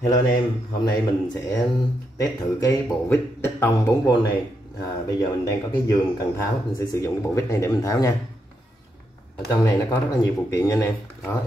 Hello anh em, hôm nay mình sẽ test thử cái bộ vít tích tông 4V này. À, Bây giờ mình đang có cái giường cần tháo, mình sẽ sử dụng cái bộ vít này để mình tháo nha. Ở trong này nó có rất là nhiều phụ kiện nha anh em. Đó,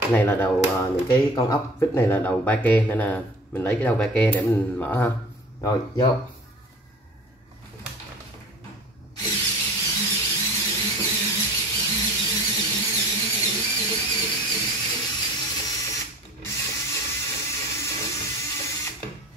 cái này là đầu à, những cái con ốc vít này là đầu ba ke nên là mình lấy cái đầu ba ke để mình mở ha. Rồi, vô.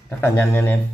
Rất là nhanh nha anh em.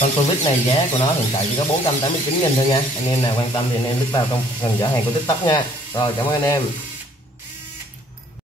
Con Covid này giá của nó hiện tại chỉ có 489 nghìn thôi nha. Anh em nào quan tâm thì anh em click vào trong phần giỏ hàng của tiktok nha. Rồi, cảm ơn anh em.